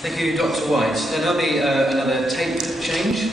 Thank you, Dr. White. Then there'll be uh, another tape change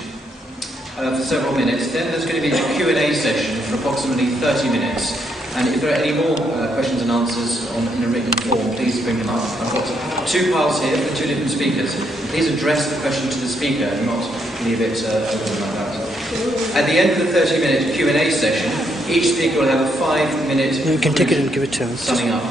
uh, for several minutes. Then there's going to be a Q&A session for approximately 30 minutes. And if there are any more uh, questions and answers on, in a written form, please bring them up. I've got two piles here for two different speakers. Please address the question to the speaker and not leave it uh, open like that. At the end of the 30-minute Q&A session, each speaker will have a five-minute You can take it and give it to him. summing up.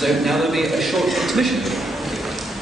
So now there'll be a short intermission.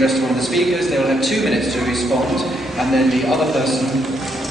Addressed to one of the speakers. They will have two minutes to respond, and then the other person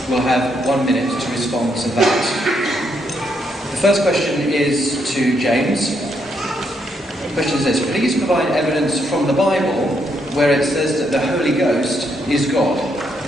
will have one minute to respond to that. The first question is to James. The question is this Please provide evidence from the Bible where it says that the Holy Ghost is God.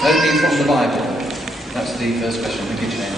Only from the Bible. That's the first question. Thank you, James.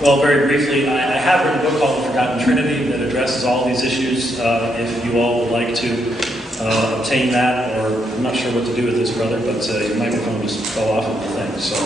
Well, very briefly, I, I have written a book called The Forgotten Trinity that addresses all these issues. Uh, if you all would like to uh, obtain that, or I'm not sure what to do with this, brother, but uh, your microphone just fell off of the thing. So,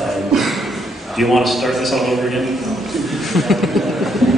um, do you want to start this all over again?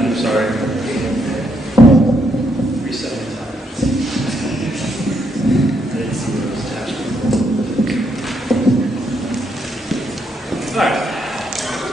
I'm sorry. Resetting time.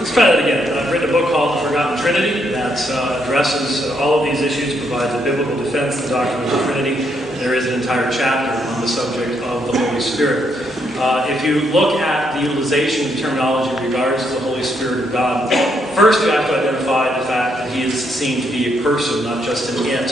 Let's try that again. I've written a book called The Forgotten Trinity that uh, addresses uh, all of these issues, provides a biblical defense of the doctrine of the Trinity. There is an entire chapter on the subject of the Holy Spirit. Uh, if you look at the utilization of terminology in regards to the Holy Spirit of God, first you have to identify the fact that He is seen to be a person, not just an it.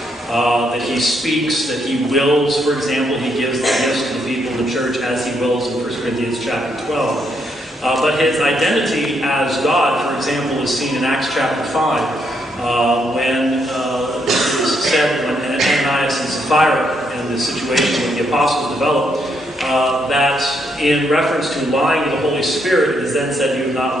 Uh, that He speaks, that He wills. For example, He gives the gifts to the people of the church as He wills in 1 Corinthians chapter 12. Uh, but his identity as God, for example, is seen in Acts chapter 5, uh, when uh, it is said when Ananias and Sapphira and the situation when the apostles developed, uh, that in reference to lying to the Holy Spirit, it is then said, You have not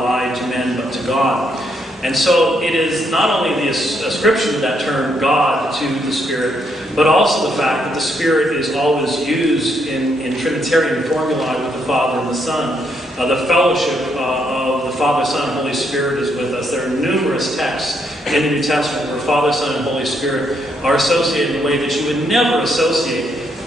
lied to men but to God. And so it is not only the ascription of that term God to the Spirit, but also the fact that the Spirit is always used in, in Trinitarian formula with the Father and the Son. Uh, the fellowship uh, of the Father, Son, and Holy Spirit is with us. There are numerous texts in the New Testament where Father, Son, and Holy Spirit are associated in a way that you would never associate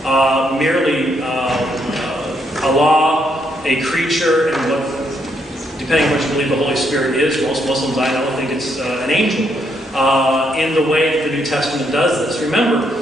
uh, merely a law, a creature, and what, depending on what you believe the Holy Spirit is, most Muslims I know think it's an angel, in the way that the New Testament does this. Remember,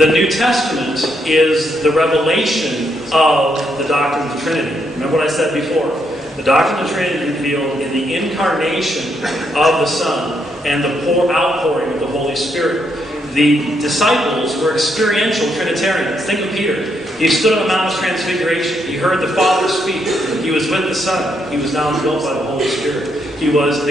the New Testament is the revelation of the doctrine of the Trinity. Remember what I said before? The doctrine of the Trinity revealed in the incarnation of the Son and the pour outpouring of the Holy Spirit. The disciples were experiential Trinitarians. Think of Peter. He stood on the Mount of Transfiguration. He heard the Father speak. He was with the Son. He was now indwelt by the Holy Spirit. He was an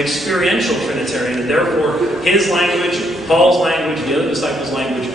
experiential Trinitarian, and therefore his language, Paul's language, the other disciples' language,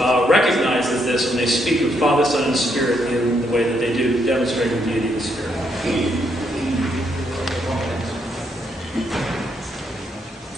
uh, recognizes this when they speak of Father, Son, and Spirit in the way that they do, demonstrating the deity of the Spirit.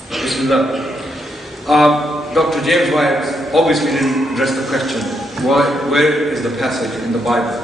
Bismillah. Um, Dr. James White obviously didn't address the question why, where is the passage in the Bible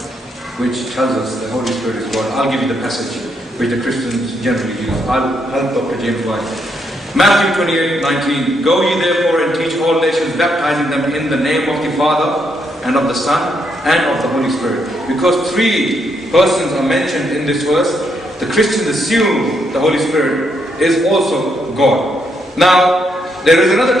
which tells us the Holy Spirit is God? I'll give you the passage which the Christians generally use. I'll help Dr. James White. Matthew 28 19. Go ye therefore and teach all nations, baptizing them in the name of the Father and of the Son and of the Holy Spirit. Because three persons are mentioned in this verse, the Christians assume the Holy Spirit is also God. Now, there is another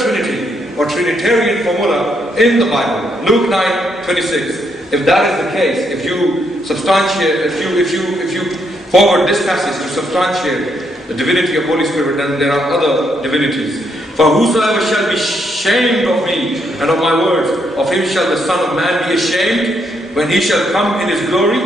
Trinity or Trinitarian formula in the Bible. Luke 9 26. If that is the case, if you substantiate, if you if you if you forward this passage to substantiate the divinity of Holy Spirit, and there are other divinities. For whosoever shall be shamed of me and of my words, of him shall the Son of Man be ashamed when he shall come in his glory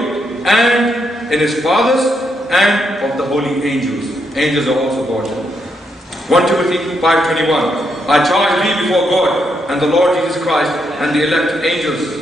and in his Father's and of the holy angels. Angels are also God. 1 Timothy 5.21 I charge thee before God and the Lord Jesus Christ and the elect angels.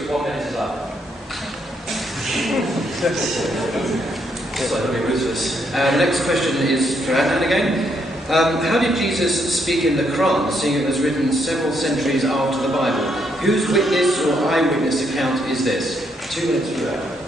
One minute is up. So that'll ruthless. Uh, next question is for Adnan again. Um, how did Jesus speak in the Quran, seeing it was written several centuries after the Bible? Whose witness or eyewitness account is this? Two minutes for Adnan.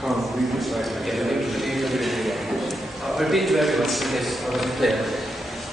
Can't read this I'll repeat to everyone in case I wasn't clear.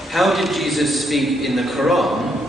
How did Jesus speak in the Quran?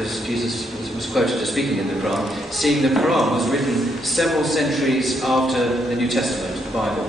Because Jesus was, was quoted as speaking in the Quran. Seeing the Quran was written several centuries after the New Testament, the Bible.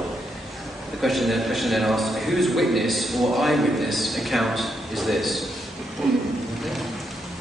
The question then, question then asks, whose witness or eyewitness account is this?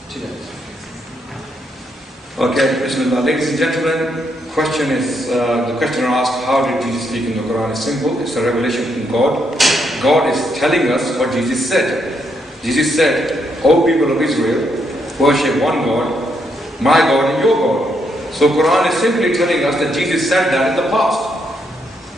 Two. Okay, Bismillah. Ladies and gentlemen, question is, uh, the questioner asked, how did Jesus speak in the Quran? It's simple, it's a revelation from God. God is telling us what Jesus said. Jesus said, O people of Israel, worship one God, my God and your God. So Quran is simply telling us that Jesus said that in the past.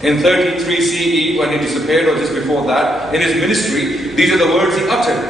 In 33 CE, when he disappeared, or just before that, in his ministry, these are the words he uttered.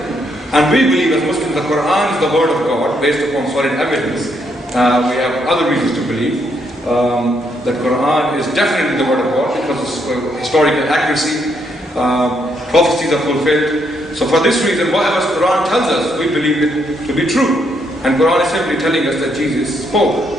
And we believe as Muslims the Quran is the word of God based upon solid evidence. Uh, we have other reasons to believe um, that Quran is definitely the word of God because of historical accuracy. Um, prophecies are fulfilled. So for this reason, whatever the Quran tells us, we believe it to be true. And Quran is simply telling us that Jesus spoke.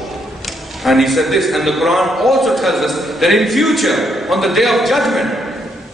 And he said this, and the Quran also tells us that in future, on the day of judgment,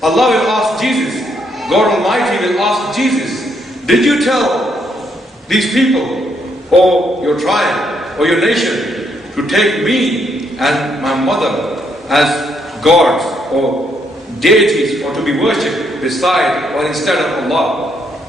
Allah will ask Jesus, God Almighty will ask Jesus, did you tell these people, or your tribe, or your nation, to take me and my mother as gods, or deities, or to be worshipped beside or instead of Allah?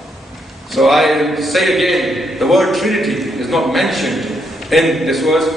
So I say again, the word Trinity is not mentioned in this verse.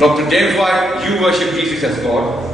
Dr. James White, you worship Jesus as God.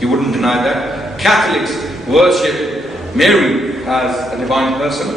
You wouldn't deny that. Catholics worship Mary as a divine person.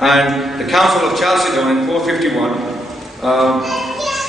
And the Council of Chalcedon in 451, um,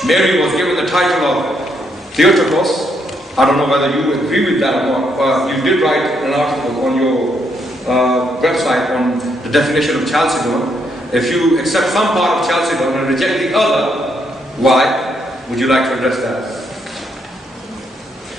Mary was given the title of Theotokos. I don't know whether you agree with that or not, but you did write an article on your uh, website on the definition of Chalcedon. If you accept some part of Chalcedon and reject the other, why? Would you like to address that?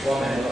One minute.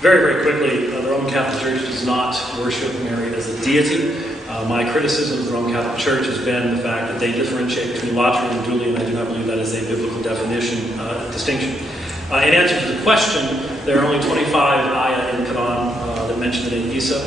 Very, very quickly, uh, the Roman Catholic Church does not worship Mary as a deity. Uh, my criticism of the Roman Catholic Church has been the fact that they differentiate between latria and dulia. I do not believe that is a biblical definition, uh, distinction. Uh, in answer to the question, there are only 25 ayah in the Quran uh, that mention the name Isa.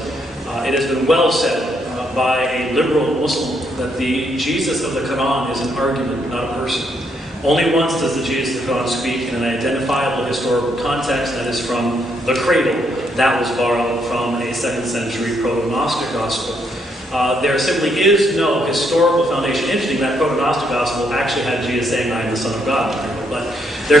Uh, it has been well said uh, by a liberal Muslim that the Jesus of the Quran is an argument, not a person. Only once does the Jesus of the Quran speak in an identifiable historical context, that is from the cradle. That was borrowed from a second century proto-Gnostic gospel. Uh, there simply is no historical foundation. Interesting, that proto-Gnostic gospel actually had Jesus saying, I am the Son of God. But there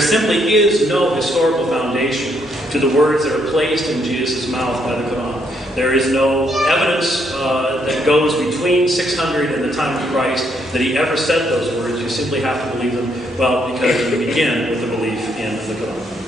simply is no historical foundation to the words that are placed in Jesus' mouth by the Quran. There is no evidence uh, that goes between 600 and the time of Christ that he ever said those words. You simply have to believe them, well, because you begin with the belief in the Quran.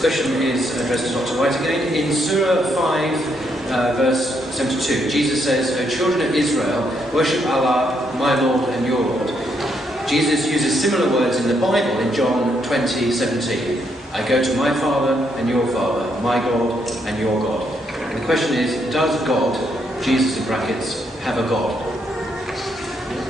This question is addressed to Dr. White again. In Surah 5, uh, verse 72, Jesus says, O children of Israel, worship Allah, my Lord and your Lord. Jesus uses similar words in the Bible in John 20, 17. I go to my Father and your Father, my God and your God. And the question is, does God, Jesus in brackets, have a God?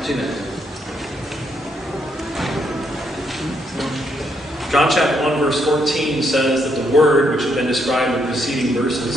Two minutes. John chapter 1, verse 14 says that the Word, which has been described in the preceding verses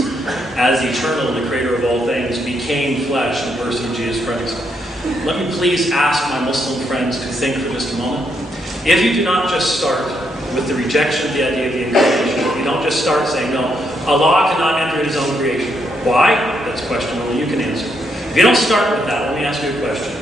as eternal and the creator of all things, became flesh in the person of Jesus Christ. let me please ask my Muslim friends to think for just a moment. If you do not just start with the rejection of the idea of the incarnation, if you don't just start saying, no, Allah cannot enter his own creation. Why? That's a question only you can answer. If you don't start with that, let me ask you a question.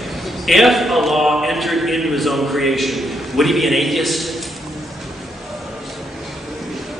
If Allah entered into his own creation, would he be an atheist?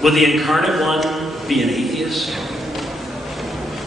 Would the incarnate one be an atheist?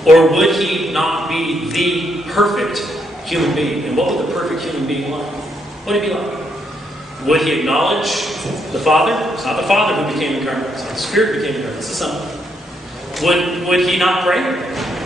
Or would he not be the perfect human being? And what would the perfect human being like? What would he be like? Would he acknowledge the Father? It's not the Father who became incarnate. It's not the Spirit who became incarnate. It's the Son. Would, would he not pray?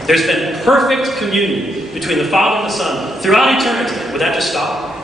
There's been perfect communion between the Father and the Son throughout eternity. Would that just stop?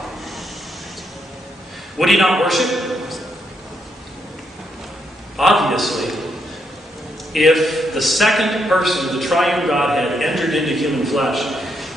Would he not worship? Obviously, if the second person of the triune Godhead entered into human flesh,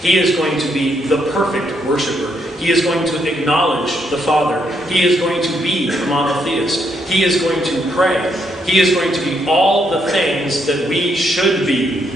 he is going to be the perfect worshiper. He is going to acknowledge the Father. He is going to be a monotheist. He is going to pray. He is going to be all the things that we should be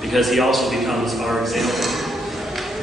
because he also becomes our example.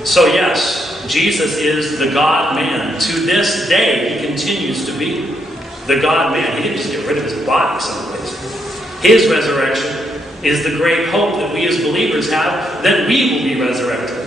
So, yes, Jesus is the God man. To this day, he continues to be the God man. He didn't just get rid of his body someplace. His resurrection is the great hope that we as believers have that we will be resurrected.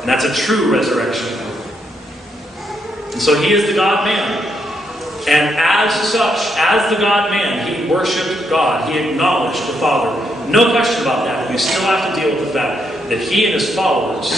And that's a true resurrection. And so he is the God man. And as such, as the God man, he worshiped God. He acknowledged the Father. No question about that. We still have to deal with the fact that he and his followers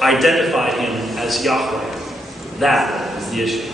identified him as Yahweh. That is the issue.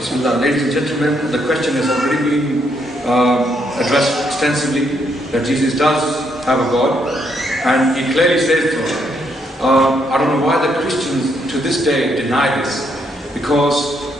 Bismillah. Ladies and gentlemen, the question has already been uh, addressed extensively that Jesus does have a God, and he clearly says so. Uh, I don't know why the Christians to this day deny this, because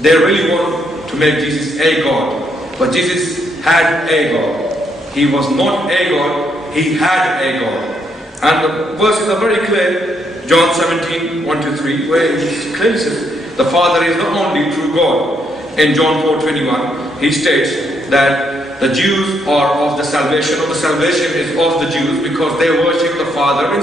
they really want to make Jesus a God. But Jesus had a God. He was not a God, he had a God. And the verses are very clear. John 17, 1 to 3, where he clearly says, the Father is the only true God. In John 4:21, he states that the Jews are of the salvation, or the salvation is of the Jews because they worship the Father in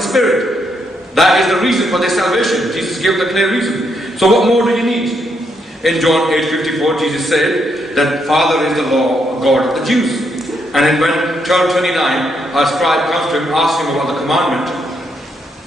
spirit. That is the reason for their salvation. Jesus gave the clear reason. So what more do you need? In John 8:54, Jesus said that Father is the law God of the Jews. And then when 12:29, a scribe comes to him, asks him about the commandment.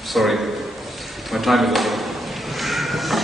Sorry, my time is over.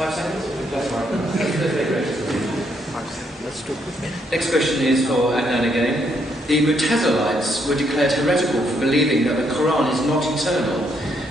Five seconds? Next question is for Adnan again. The Mutazilites were declared heretical for believing that the Quran is not eternal,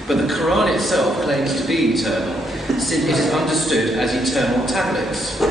but the Quran itself claims to be eternal, since it is understood as eternal tablets.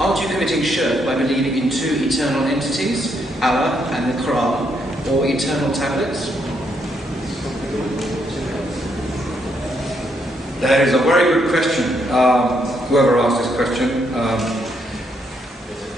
Aren't you committing shirk by believing in two eternal entities, Allah and the Quran, or eternal tablets? That is a very good question. Um, whoever asked this question. Um,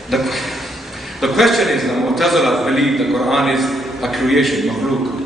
the, the question is, the Mu'tazila believe the Quran is a creation, makhluk.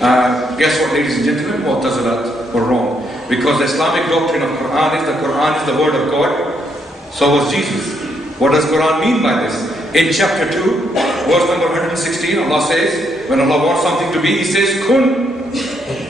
Uh, guess what, ladies and gentlemen? Mu'tazila were wrong. Because the Islamic doctrine of Quran is the Quran is the word of God. So was Jesus. What does Quran mean by this? In chapter 2, verse number 116, Allah says, when Allah wants something to be, He says, Kun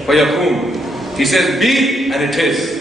yakun. He says, be, and it is.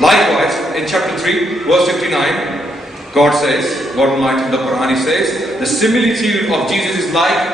Likewise, in chapter 3, verse 59, God says, God Almighty in the Quran, He says, the similitude of Jesus is like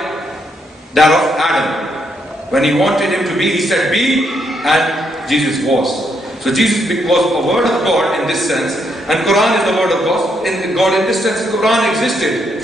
that of Adam. When He wanted him to be, He said, be, and Jesus was. So Jesus was a word of God in this sense, and Quran is the word of God. In God in this sense, Quran existed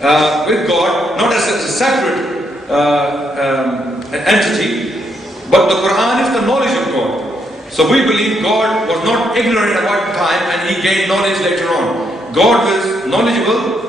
uh, with God, not as a separate uh, um, entity, but the Quran is the knowledge of God. So we believe God was not ignorant at one time and he gained knowledge later on. God was knowledgeable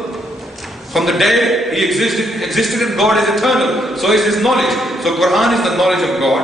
from the day he existed, existed and God is eternal. So is his knowledge. So Quran is the knowledge of God.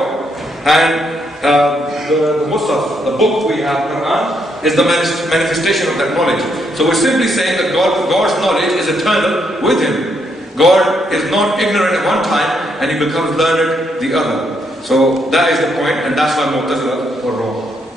And uh, the, the Mushaf, the book we have, Quran, is the manifestation of that knowledge. So we're simply saying that God, God's knowledge is eternal with him. God is not ignorant at one time and he becomes learned the other. So that is the point, and that's why Mu'tazila were wrong.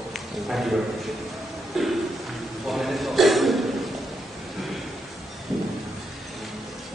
Thank you very much.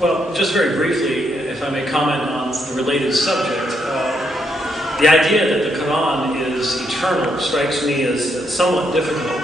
Well, just very briefly, if I may comment on the related subject, uh, the idea that the Quran is eternal strikes me as somewhat difficult.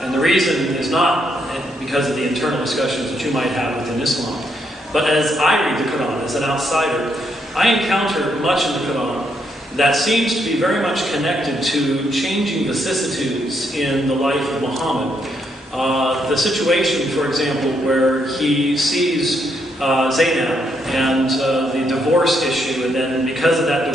And the reason is not because of the internal discussions that you might have within Islam, but as I read the Quran as an outsider, I encounter much in the Quran that seems to be very much connected to changing vicissitudes in the life of Muhammad. Uh, the situation, for example, where he sees uh, Zainab and uh, the divorce issue, and then because of that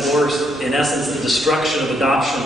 divorce, in essence, the destruction of adoption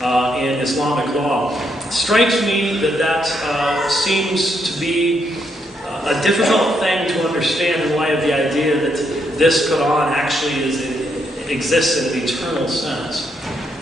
uh, in Islamic law, strikes me that that uh, seems to be uh, a difficult thing to understand in light of the idea that this Quran actually is exists in an eternal sense.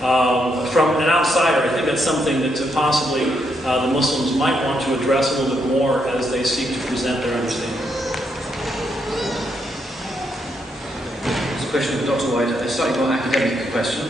Um, from an outsider, I think that's something that possibly uh, the Muslims might want to address a little bit more as they seek to present their understanding. This question for Dr. White, a slightly more academic question.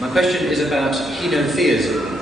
My question is about henotheism.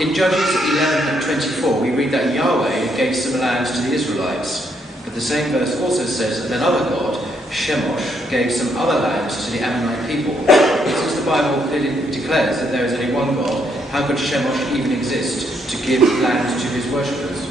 In Judges 11 and 24, we read that Yahweh gave some land to the Israelites. But the same verse also says that another God Chemosh gave some other lands to the Ammonite people. Since the Bible clearly declares that there is only one God, how could Chemosh even exist to give land to his worshippers?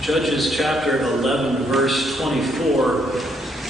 Judges chapter 11, verse 24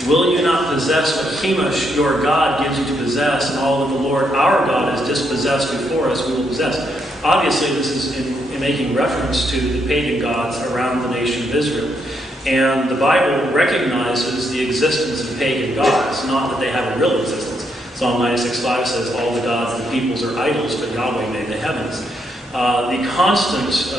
Will you not possess what Chemosh, your God, gives you to possess, and all that the Lord our God has dispossessed before us, we will possess? Obviously, this is in, in making reference to the pagan gods around the nation of Israel. And the Bible recognizes the existence of pagan gods, not that they have a real existence. Psalm 96.5 says, All the gods of the peoples are idols, but Yahweh made the heavens. Uh, the constant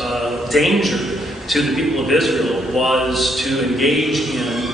uh, danger to the people of Israel was to engage in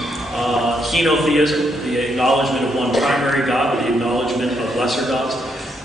uh, henotheism, the acknowledgement of one primary God, the acknowledgement of lesser gods,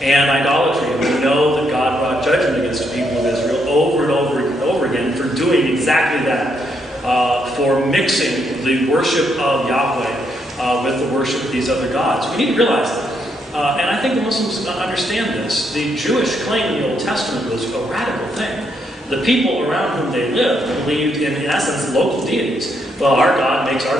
and idolatry. We know that God brought judgment against the people of Israel over and over and over again for doing exactly that, uh, for mixing the worship of Yahweh uh, with the worship of these other gods. We need to realize that. Uh, and I think the Muslims understand this. The Jewish claim in the Old Testament was a radical thing. The people around whom they lived believed in, in essence, local deities. Well, our God makes our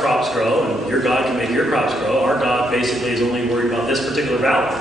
crops grow, and your God can make your crops grow. Our God basically is only worried about this particular valley.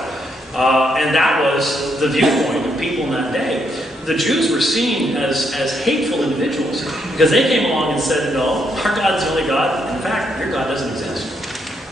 Uh, and that was the viewpoint of people in that day. The Jews were seen as, as hateful individuals because they came along and said, No, our God is the only God. In fact, your God doesn't exist.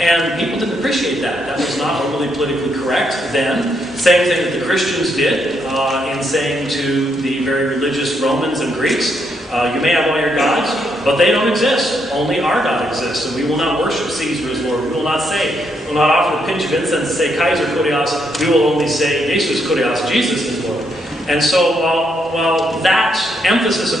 And people didn't appreciate that. That was not overly politically correct then. Same thing that the Christians did uh, in saying to the very religious Romans and Greeks, uh, you may have all your gods, but they don't exist. Only our God exists, and we will not worship Caesar as Lord. We will not say, we will not offer a pinch of incense and say Kaiser Kurios. We will only say Jesus Kurios, Jesus is Lord. And so while, while that emphasis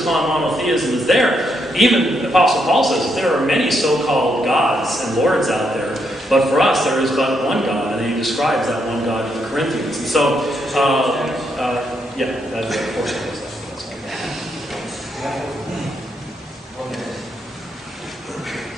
upon monotheism is there, even Apostle Paul says there are many so-called gods and lords out there, but for us there is but one God, and he describes that one God to the Corinthians. And so, uh, uh, yeah, that's a portion of that.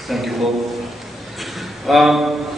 Thank you, Paul. Um,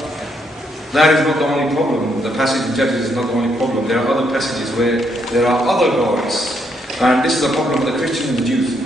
that is not the only problem. The passage in Judges is not the only problem. There are other passages where there are other gods. And this is a problem for the Christians and Jews.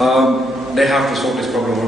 Um, they have to sort this problem.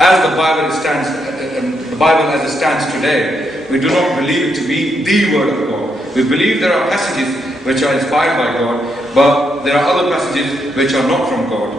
As the Bible stands, uh, the Bible as it stands today, we do not believe it to be the Word of God. We believe there are passages which are inspired by God, but there are other passages which are not from God.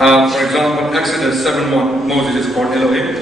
Um, for example, Exodus 7 1, Moses is called Elohim.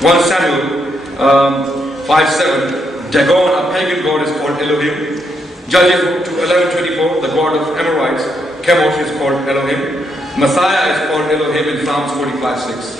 1 Samuel um, 5 7, Dagon, a pagan god, is called Elohim. Judges 11 24, the god of Amorites, Chemosh is called Elohim. Messiah is called Elohim in Psalms 45 6.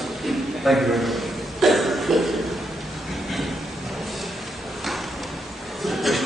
Thank you very much.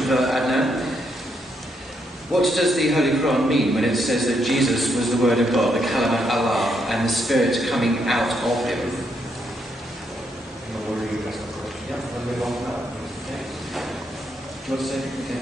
Adnan. What does the Holy Quran mean when it says that Jesus was the Word of God, the Kalamat Allah, and the Spirit coming out of him? Okay.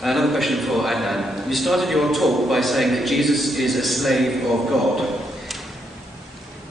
Another question for Adnan. You started your talk by saying that Jesus is a slave of God.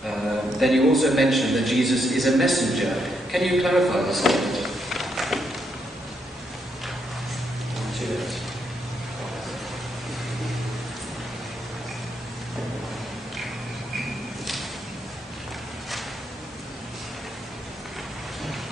Um, then you also mentioned that Jesus is a messenger. Can you clarify this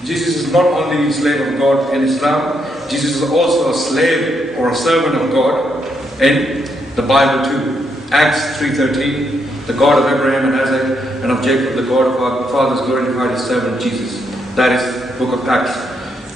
Jesus is not only a slave of God in Islam, Jesus is also a slave or a servant of God in the Bible too. Acts 3.13, the God of Abraham and Isaac and of Jacob, the God of our fathers glorified his servant Jesus. That is book of Acts.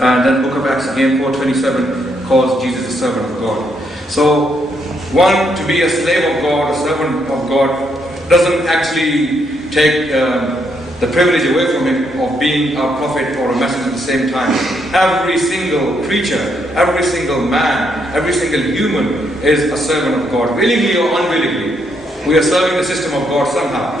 And then book of Acts again 4.27 calls Jesus a servant of God. So one to be a slave of God, a servant of God, doesn't actually take um, the privilege away from him of being a prophet or a messenger at the same time. Every single creature, every single man, every single human is a servant of God, willingly or unwillingly. We are serving the system of God somehow.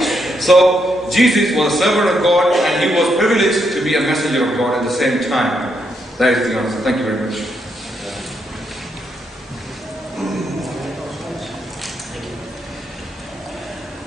So Jesus was a servant of God and he was privileged to be a messenger of God at the same time. That is the answer. Thank you very much.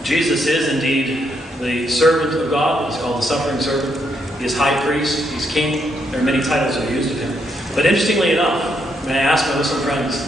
Jesus is indeed the servant of God. He's called the suffering servant. He is high priest. He's king. There are many titles that are used of him. But interestingly enough, may I ask my Muslim friends,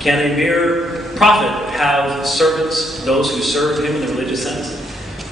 can a mere prophet have servants, those who serve him in the religious sense?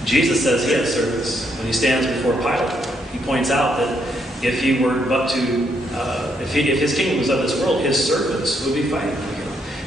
Jesus says he has servants. When he stands before Pilate, he points out that if he were but to, uh, if, he, if his kingdom was of this world, his servants would be fighting.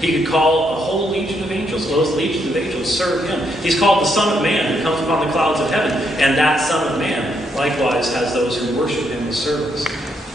He could call a whole legion of angels. Those legions of angels serve him. He's called the Son of Man who comes upon the clouds of heaven. And that Son of Man likewise has those who worship him as servants.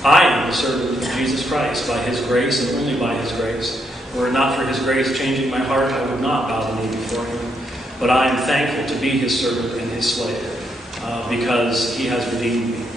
I am the servant of Jesus Christ by his grace and only by his grace. Were it not for his grace changing my heart, I would not bow the knee before him. But I am thankful to be his servant and his slave uh, because he has redeemed me.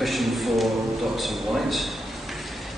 Question for Dr. White.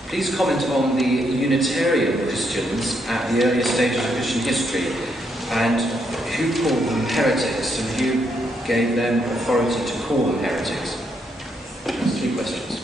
Please comment on the Unitarian Christians at the earlier stages of Christian history and who called them heretics and who gave them authority to call them heretics. There's three questions.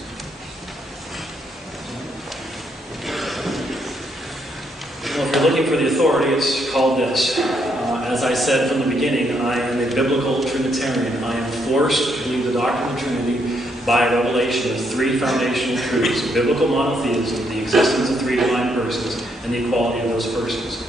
Well, if you're looking for the authority, it's called this. Uh, as I said from the beginning, I am a biblical Trinitarian. I am forced to believe the doctrine of the Trinity by a revelation of three foundational truths biblical monotheism, the existence of three divine persons, and the equality of those persons.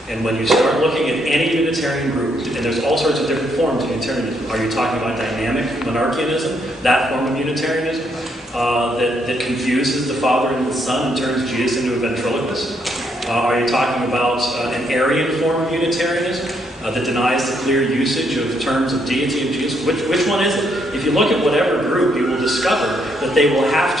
And when you start looking at any Unitarian group, and there's all sorts of different forms of Unitarianism. Are you talking about dynamic monarchianism, that form of Unitarianism, uh, that, that confuses the Father and the Son and turns Jesus into a ventriloquist? Uh, are you talking about uh, an Arian form of Unitarianism uh, that denies the clear usage of terms of deity of Jesus? Which, which one is it? If you look at whatever group, you will discover that they will have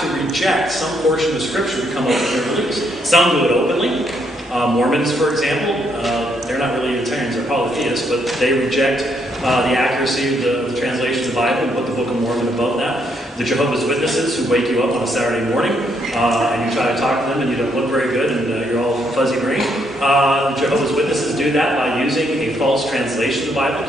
to reject some portion of Scripture to come up with their beliefs. Some do it openly. Uh, Mormons, for example, uh, they're not really Unitarians, they're polytheists, but they reject uh, the accuracy of the, the translation of the Bible and put the Book of Mormon above that. The Jehovah's Witnesses who wake you up on a Saturday morning uh, and you try to talk to them and you don't look very good and uh, you're all fuzzy brain. Uh, the Jehovah's Witnesses do that by using a false translation of the Bible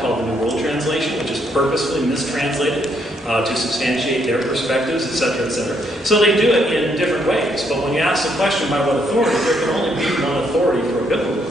called the New World Translation, which is purposefully mistranslated uh, to substantiate their perspectives, etc., etc. So they do it in different ways. But when you ask the question by what authority, there can only be one authority for a biblical.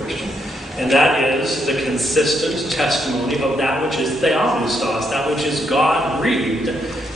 And that is the consistent testimony of that which is theopneustos, that which is God breathed,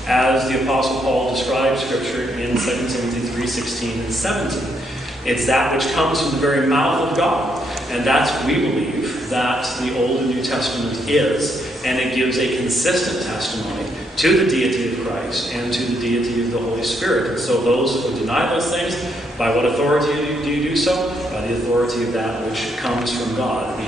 as the Apostle Paul describes Scripture in 2 Timothy 3 16 and 17. It's that which comes from the very mouth of God. And that's, we believe, that the Old and New Testament is. And it gives a consistent testimony to the deity of Christ and to the deity of the Holy Spirit. And so those who deny those things, by what authority do you do so? By the authority of that which comes from God, the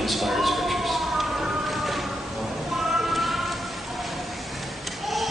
inspired Scriptures.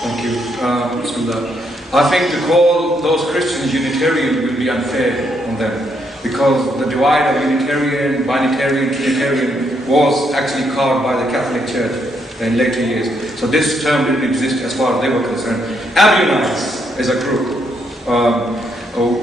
Thank you, um, Bismillah. I think to call those Christians Unitarian will be unfair on them because the divide of Unitarian, Binitarian, Trinitarian was actually carved by the Catholic Church in later years. So this term didn't exist as far as they were concerned. Ebionites is a group um,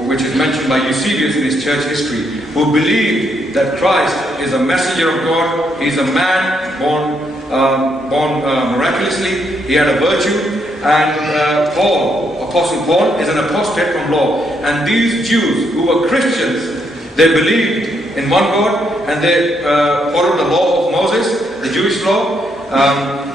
which is mentioned by Eusebius in his church history, who believed that Christ is a messenger of God. He's a man born, um, born uh, miraculously. He had a virtue. And uh, Paul, Apostle Paul, is an apostate from law. And these Jews who were Christians, they believed in one God and they uh, followed the law of Moses, the Jewish law, um,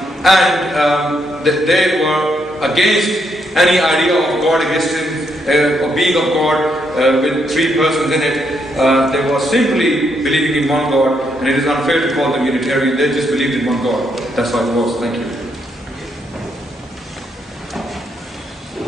and um, they, were against any idea of God existing, uh, of being of God uh, with three persons in it. Uh, they were simply believing in one God, and it is unfair to call them Unitarian. They just believed in one God. That's how it was. Thank you.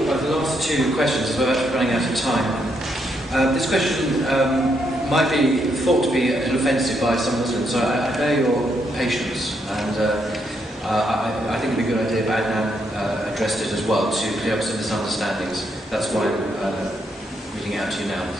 Well, the last two questions, we're actually running out of time. Uh, this question um, might be thought to be offensive by some Muslims, so I, I bear your patience, and uh, uh, I, I think it would be a good idea if Adnan uh, addressed it as well to clear up some misunderstandings. That's why I'm uh, reading it out to you now.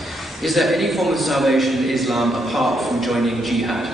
Is there any form of salvation in Islam apart from joining jihad?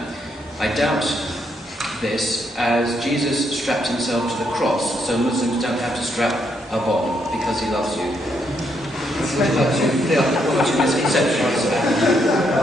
I doubt this, as Jesus strapped himself to the cross, so Muslims don't have to strap a bomb because he loves you. Would you clear up one or misconceptions?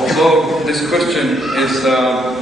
Although this question is uh,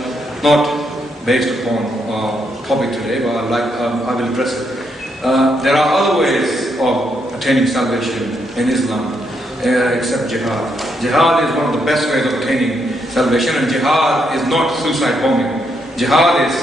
not based upon uh, topic today, but I, like, um, I will address it. Uh, there are other ways of attaining salvation in Islam uh, except jihad. Jihad is one of the best ways of attaining salvation, and jihad is not suicide bombing. Jihad is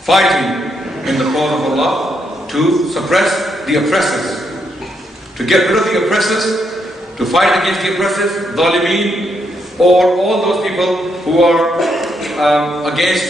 fighting in the cause of Allah to suppress the oppressors, to get rid of the oppressors, to fight against the oppressors, zalimeen, or all those people who are um, against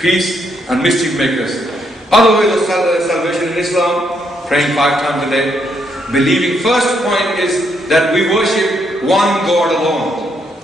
peace and mischief makers. Other ways of salvation in Islam, praying five times a day, believing. First point is that we worship one God alone,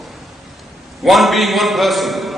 one being, one person.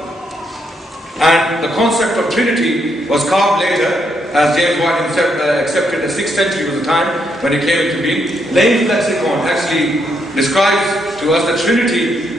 And the concept of Trinity was carved later, as James White himself uh, accepted the 6th century was the time when it came into being. Lane's lexicon actually describes to us the Trinity,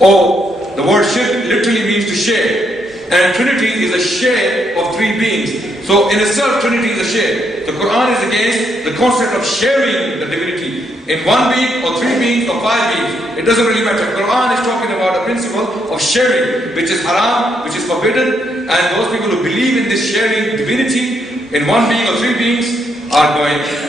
or the word shirk literally means to share. And Trinity is a share of three beings. So in itself, Trinity is a share. The Quran is against the concept of sharing the divinity in one being or three beings or five beings. It doesn't really matter. Quran is talking about a principle of sharing, which is haram, which is forbidden, and those people who believe in this sharing divinity in one being or three beings are going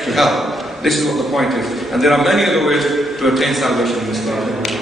to hell. This is what the point is. And there are many other ways to attain salvation in Islam.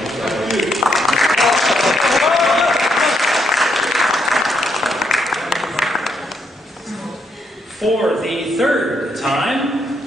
For the third time,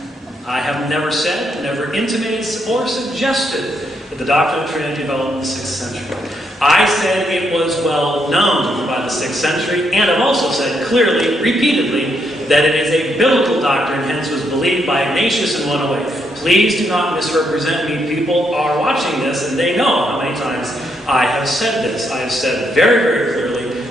I have never said, never intimated, or suggested that the doctrine of Trinity developed in the 6th century. I said it was well known by the 6th century, and I've also said clearly, repeatedly, that it is a biblical doctrine, hence was believed by Ignatius in 108. Please do not misrepresent me. People are watching this, and they know how many times I have said this. I have said very, very clearly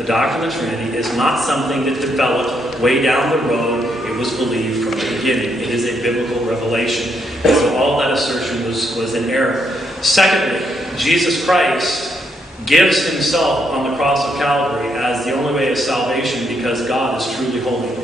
the doctrine of the Trinity is not something that developed way down the road. It was believed from the beginning. It is a biblical revelation. And so all that assertion was, was an error. Secondly, Jesus Christ gives himself on the cross of Calvary as the only way of salvation because God is truly holy.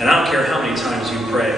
And I don't care how many times you pray.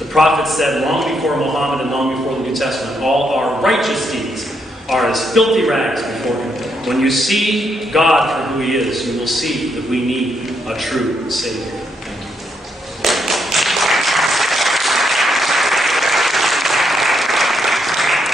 The prophet said long before Muhammad and long before the New Testament, all our righteous deeds are as filthy rags before him. When you see God for who he is, you will see that we need a true Savior. Thank you.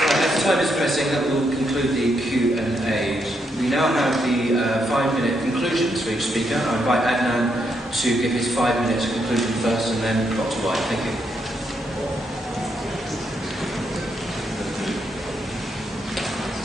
Right, time is pressing, that will conclude the Q&A. We now have the uh, five-minute conclusions for each speaker. I invite Adnan to give his five-minute conclusion first, and then Dr. White. Thank you.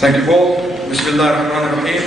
Thank you, Paul. Bismillah ar-Rahman ar-Rahim.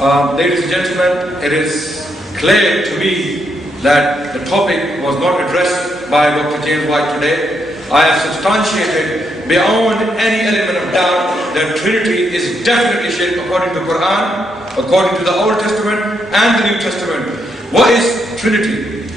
Uh, ladies and gentlemen, it is clear to me that the topic was not addressed by Dr. James White today. I have substantiated beyond any element of doubt that Trinity is definitely shirk according to the Quran, according to the Old Testament and the New Testament. What is Trinity?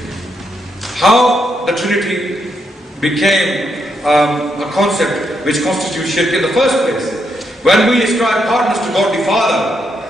How the Trinity became um, a concept which constitutes shirk in the first place. When we ascribe partners to God the Father,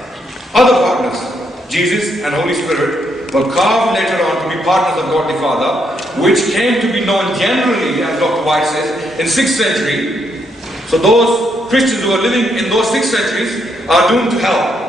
other partners, Jesus and Holy Spirit, were carved later on to be partners of God the Father, which came to be known generally, as Dr. White says, in 6th century. So those Christians who are living in those six centuries are doomed to hell.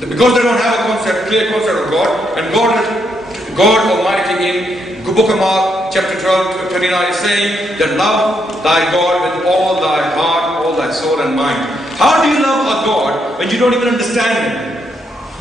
Because they don't have a concept, clear concept of God, and God, God Almighty in Book of Mark, chapter 12, 29 is saying that love thy God with all thy heart, all heart, soul, and mind. How do you love a God when you don't even understand Him?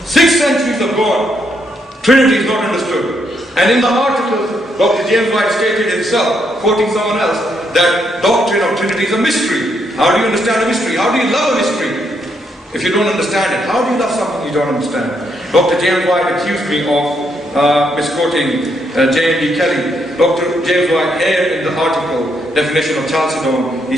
Six centuries of God, Trinity is not understood. And in the article, Dr. James White stated himself, quoting someone else, that doctrine of Trinity is a mystery. How do you understand a mystery? How do you love a mystery? If you don't understand it, how do you love something you don't understand? Dr. James White accused me of uh, misquoting uh. Kelly. Dr. James White, here in the article, definition of Chalcedon, he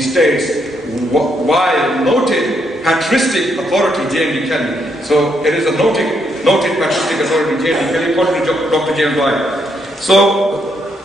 states, while noted patristic authority, J.N.D. Kelly. So it is a noted, noted patristic authority, J.N.D. Kelly, according to Dr. James White. So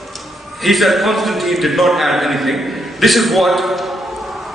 he said Constantine did not add anything. This is what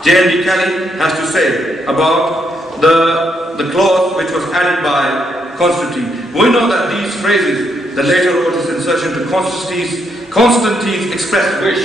J.N.D. Kelly has to say about the, the clause which was added by Constantine. We know that these phrases, the later wrote his insertion to Constantine's, Constantine's expressed wish.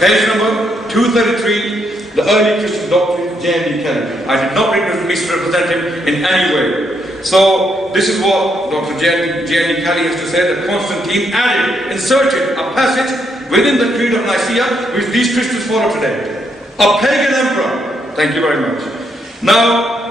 Page number 233, the early Christian doctrine, J.N.D. Kelly. I did not misrepresent him in any way. So this is what Dr. J.N.D. Kelly has to say that Constantine added, inserted a passage within the Creed of Nicaea which these Christians follow today. A pagan emperor. Thank you very much now,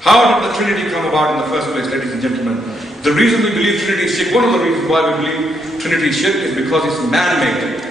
how did the Trinity come about in the first place, ladies and gentlemen? The reason we believe Trinity is one of the reasons why we believe Trinity is is because it's man-made.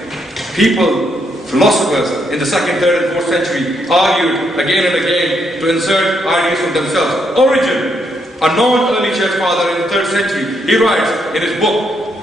People, philosophers in the second, third, and fourth century argued again and again to insert ideas from themselves. Origen, a known early church father in the third century, he writes in his book,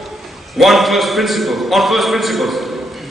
One First Principles, on First Principles,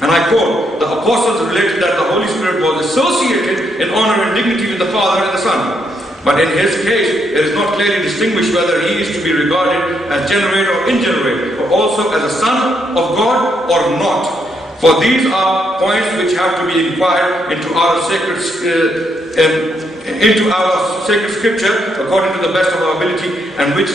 and I quote, the apostles related that the Holy Spirit was associated in honor and dignity with the Father and the Son. But in his case, it is not clearly distinguished whether he is to be regarded as generator or ingenerator, or also as a son of God or not. For these are points which have to be inquired into our sacred uh, um, into our sacred scripture according to the best of our ability and which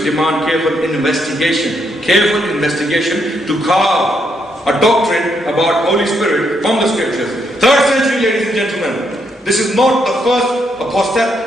demand careful investigation. Careful investigation to carve a doctrine about Holy Spirit from the scriptures. Third century, ladies and gentlemen. This is not the first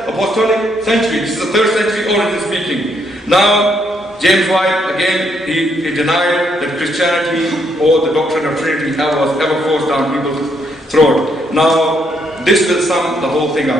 apostolic century. This is the third century Origen speaking. Now, James White, again, he, he, denied that Christianity or the doctrine of Trinity ever was ever forced down people's throat. Now, this will sum the whole thing up.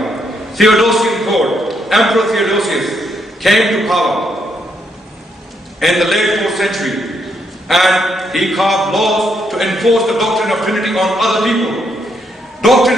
Theodosian Code, Emperor Theodosius came to power in the late 4th century and he carved laws to enforce the doctrine of Trinity on other people.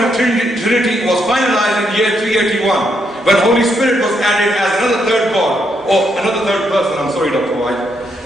Doctrine of Trinity was finalized in year 381 when Holy Spirit was added as another third God or another third person. I'm sorry, Dr. White,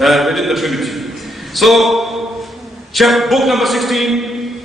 uh, within the Trinity. So, chapter book number 16,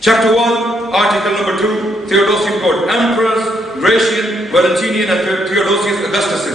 chapter 1, article number 2, Theodosian Code, Emperors, Gratian, Valentinian, and Theodosius Augustus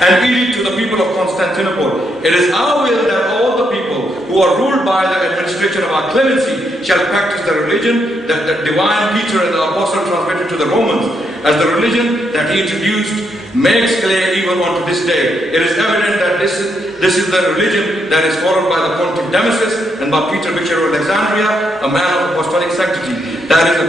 and edict to the people of Constantinople. It is our will that all the people who are ruled by the administration of our clemency shall practice the religion that the divine Peter and the apostle transmitted to the Romans, as the religion that he introduced makes clear even unto this day. It is evident that this is, this is the religion that is followed by the Pontiff Damasus and by Peter Bishop of Alexandria, a man of apostolic sanctity. That is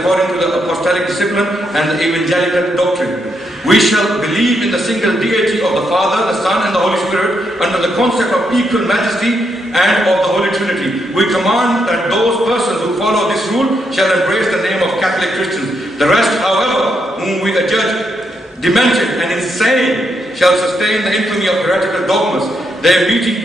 according to the apostolic discipline and the evangelical doctrine. We shall believe in the single deity of the Father, the Son, and the Holy Spirit under the concept of equal majesty and of the Holy Trinity. We command that those persons who follow this rule shall embrace the name of Catholic Christians. The rest, however, whom we adjudge demented and insane, shall sustain the infamy of heretical dogmas. Their meeting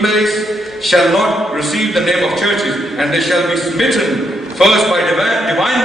place shall not receive the name of churches, and they shall be smitten first by divine, divine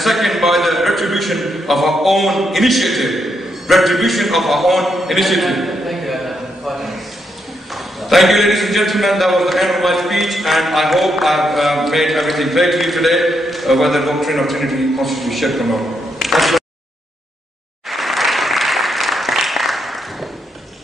second by the retribution of our own initiative. Retribution of our own initiative. Thank you, Thank you, ladies and gentlemen. That was the end of my speech, and I hope I've uh, made everything clear to you today, uh, whether doctrine of Trinity constitutes shirk or not.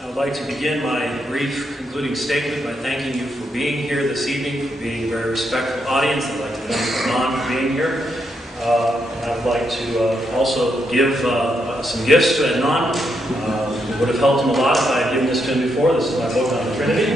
I would like to begin my brief concluding statement by thanking you for being here this evening, for being a very respectful audience. I'd like to thank Ron for being here. Uh, I would like to uh, also give uh, some gifts to Adnan. Uh, it would have helped him a lot if I had given this to him before. This is my book on the Trinity.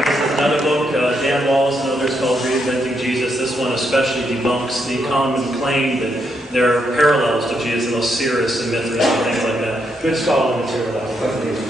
this is another book, uh, Dan Wallace and others called Reinventing Jesus. This one especially debunks the common claim that there are parallels to Jesus in Osiris and Mithras and things like that. Good scholarly material.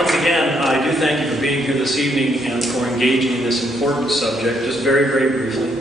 Once again, I do thank you for being here this evening and for engaging in this important subject. Just very, very briefly,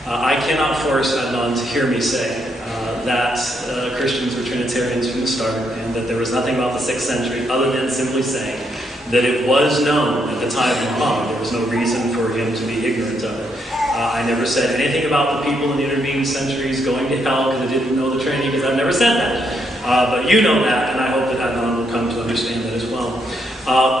uh, I cannot force Adnan to hear me say uh, that uh, Christians were Trinitarians from the start and that there was nothing about the sixth century other than simply saying that it was known at the time of Muhammad. There was no reason for him to be ignorant of it. Uh, I never said anything about the people in the intervening centuries going to hell because they didn't know the Trinity, because I've never said that. Uh, but you know that, and I hope that Adnan will come to understand that as well. Uh,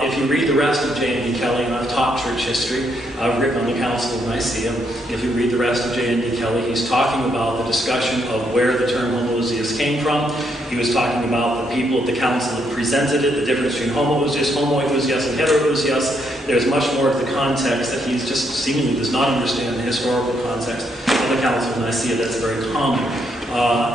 if you read the rest of J.N.D. Kelly, and I've taught church history, I've written on the Council of Nicaea. If you read the rest of J.N.D. Kelly, he's talking about the discussion of where the term homoousios came from. He was talking about the people at the council that presented it, the difference between homoousios, homoiousios, and heterousios. There's much more to the context that he just seemingly does not understand the historical context of the Council of Nicaea. That's very common. Uh,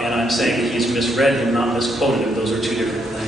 and I'm saying he's misread him, not misquoted him. Those are two different things.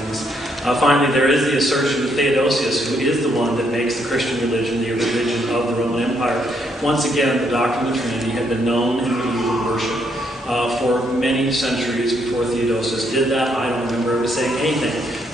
Uh, finally, there is the assertion of Theodosius, who is the one that makes the Christian religion the religion of the Roman Empire. Once again, the doctrine of the Trinity had been known in medieval worship uh, for many centuries before Theodosius did that. I don't remember ever saying anything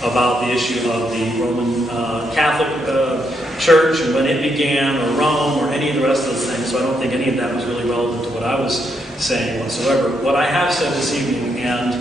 about the issue of the Roman uh, Catholic uh, Church and when it began, or Rome, or any of the rest of those things. So I don't think any of that was really relevant to what I was saying whatsoever. What I have said this evening, and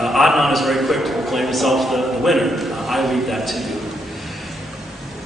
Adnan is very quick to proclaim himself the, the winner. Uh, I leave that to you.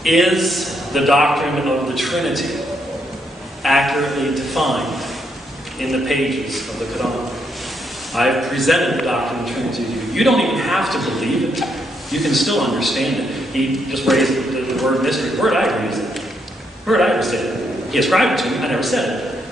Is the doctrine of the Trinity accurately defined in the pages of the Quran? I have presented the doctrine of the Trinity to you. You don't even have to believe it. You can still understand it. He just raised the, the word mystery. Where did I use it? Where did I ever say it? He ascribed it to me. I never said it.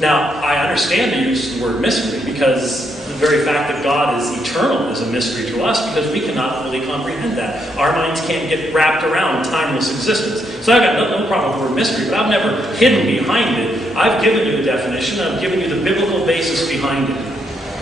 Now, I understand the use of the word mystery because the very fact that God is eternal is a mystery to us because we cannot fully comprehend that. Our minds can't get wrapped around timeless existence. So I've got no, problem with mystery, but I've never hidden behind it. I've given you a definition, I've given you the biblical basis behind it.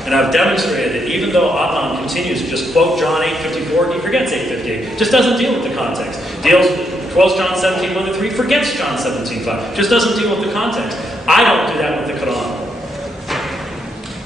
And I've demonstrated that even though Adnan continues to just quote John 8.54, he forgets 8.58. Just doesn't deal with the context. Deals, quotes John 17, 1 to 3, forgets John 17, 5. Just doesn't deal with the context. I don't do that with the Quran.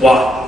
Why?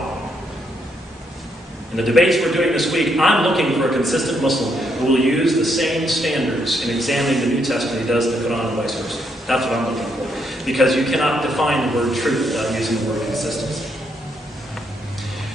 In the debates we're doing this week, I'm looking for a consistent Muslim who will use the same standards in examining the New Testament he does the Quran and vice versa. That's what I'm looking for. Because you cannot define the word truth without using the word consistency.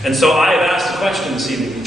And so I have asked a question this evening.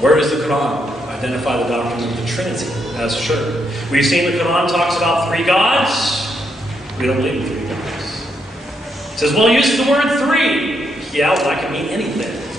Where does the Quran identify the doctrine of the Trinity as shirk? We've seen the Quran talks about three gods. We don't believe in three gods. It says, well, use the word three. Yeah, well, that can mean anything.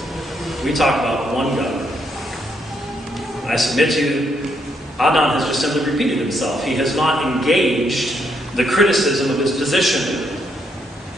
We talk about one God. I submit to you, Adnan has just simply repeated himself. He has not engaged the criticism of his position,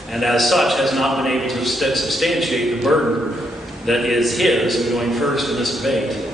and as such has not been able to substantiate the burden that is his in going first in this debate.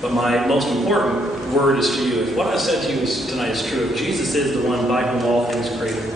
But my most important word is to you. If what I said to you tonight is true, if Jesus is the one by whom all things created,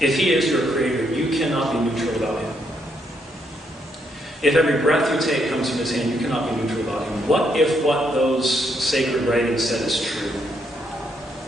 if he is your creator, you cannot be neutral about him. If every breath you take comes from his hand, you cannot be neutral about him. What if what those sacred writings said is true?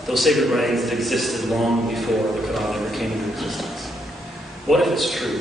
Those sacred writings that existed long before the Quran ever came into existence. What if it's true?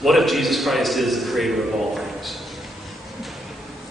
What if Jesus Christ is the creator of all things?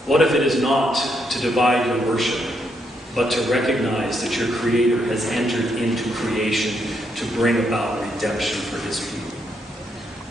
What if it is not to divide your worship, but to recognize that your creator has entered into creation to bring about redemption for his people?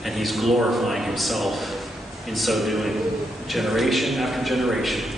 And he's glorifying himself in so doing, generation after generation,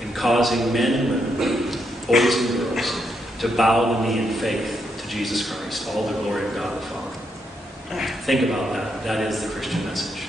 in causing men and women, boys and girls, to bow the knee in faith to Jesus Christ, all the glory of God the Father. Think about that. That is the Christian message.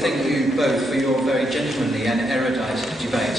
Thank you both for your very gentlemanly and erudite debate.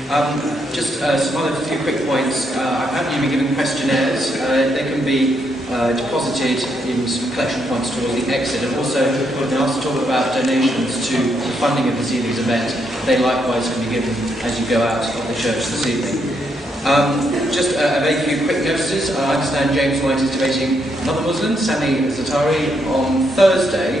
Um, just uh, some other few quick points. Uh, apparently you've been given questionnaires. Uh, they can be uh, deposited in some collection points towards the exit. And also, we've been asked to talk about donations to the funding of this evening's event. They likewise can be given as you go out of the church this evening. Um, just a, a very few quick notices. I understand James White is debating another Muslim, Sami Zaatari, on Thursday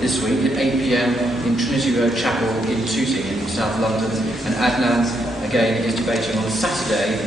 this week at 8 pm in Trinity Road Chapel in Tooting in South London. And Adnan again, is debating on Saturday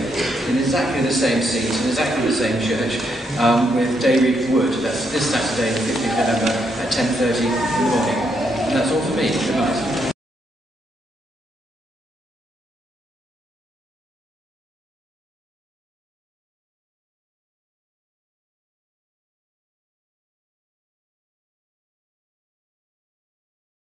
in exactly the same seat, in exactly the same church, um, with David Wood. That's this Saturday, the 15th of November, at 10.30 in the morning. And that's all for me. Good night.